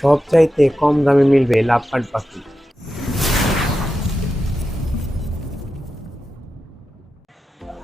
সবচাইতে কম দামে মিলবে লাভবার্ড পাখি।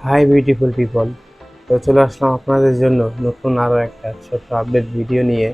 হাই বিউটিফুল পিপল তো চলে আসলাম আপনাদের জন্য নতুন আরও একটা ছোট্ট আপডেট ভিডিও নিয়ে।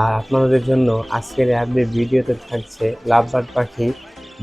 আর আপনাদের জন্য আজকের আপডেট ভিডিওতে থাকছে লাভবার্ড পাখি,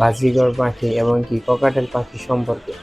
বাজিগর পাখি, এমনকি ককাটেল পাখি সম্পর্কে।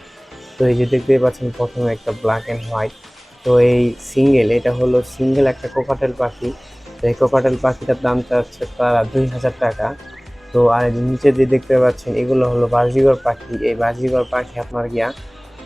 তো এই যে দেখতে পাচ্ছেন, প্রথমে একটা ব্ল্যাক অ্যান্ড হোয়াইট তো এই সিঙ্গেল এটা হলো সিঙ্গেল একটা কোকাটেল পাখি। এই কোকাটেল পাখিটার দাম চাচ্ছে তারা দুই হাজার টাকা। তো আর নিচে যে দেখতে পাচ্ছেন, এগুলো হলো বাজিগর পাখি। এই বাজিগর পাখি আপনার গিয়া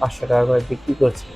পাঁচশো টাকা করে বিক্রি করছে।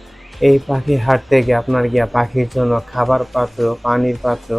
এই পাখি হাট থেকে আপনার গিয়া পাখির জন্য খাবার পাত্র, পানির পাত্র,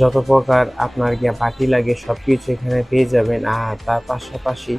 যত প্রকার আপনার গিয়া পাখি লাগে সব কিছু এখানে পেয়ে যাবেন। আর তার পাশাপাশি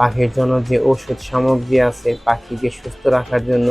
পাখির জন্য যে ওষুধ সামগ্রী আছে, পাখিকে সুস্থ রাখার জন্য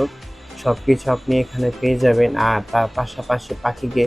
সব কিছু আপনি এখানে পেয়ে যাবেন। আর তার পাশাপাশি পাখিকে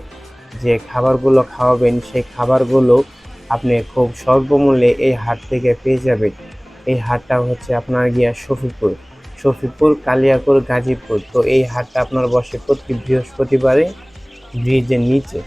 যে খাবারগুলো খাওয়াবেন, সেই খাবারগুলো আপনি খুব স্বল্প মূল্যে এই হাট থেকে পেয়ে যাবেন। এই হাটটা হচ্ছে আপনার গিয়া শফিপুর শফিপুর কালিয়াকুর, গাজীপুর। তো এই হাটটা আপনার বসে প্রতি বৃহস্পতিবারে ব্রিজের নিচে।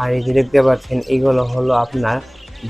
আর এই যে দেখতে পাচ্ছেন, এগুলো হলো আপনার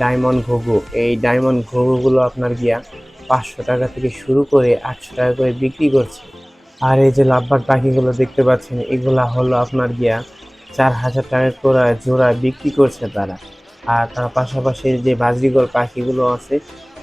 ডায়মন্ড ঘুঘু। এই ডায়মন্ড ঘুঘুগুলো আপনার গিয়া পাঁচশো টাকা থেকে শুরু করে আটশো টাকা করে বিক্রি করছে। আর এই যে লাভবার পাখিগুলো দেখতে পাচ্ছেন, এগুলা হলো আপনার গিয়া চার হাজার টাকা করে জোড়া বিক্রি করছে তারা। আর তার পাশাপাশি যে বাজরিগর পাখিগুলো আছে,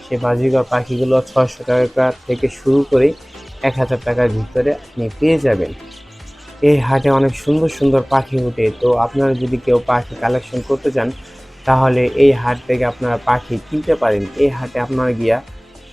সেই বাজরিগর পাখিগুলো ছয়শো টাকা থেকে শুরু করে এক হাজার টাকার ভিতরে আপনি পেয়ে যাবেন। এই হাটে অনেক সুন্দর সুন্দর পাখি উঠে। তো আপনারা যদি কেউ পাখি কালেকশন করতে চান, তাহলে এই হাট থেকে আপনারা পাখি কিনতে পারেন। এই হাটে আপনারা গিয়া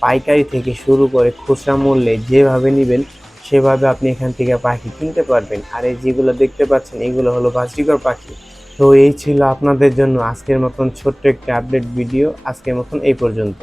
পাইকারি থেকে শুরু করে খুচরা মূল্যে যেভাবে নেবেন সেভাবে আপনি এখান থেকে পাখি কিনতে পারবেন। আর এই যেগুলো দেখতে পাচ্ছেন, এগুলো হলো বাজরিকর পাখি। তো এই ছিল আপনাদের জন্য আজকের মতন ছোট্ট একটি আপডেট ভিডিও আজকের মতন এই পর্যন্ত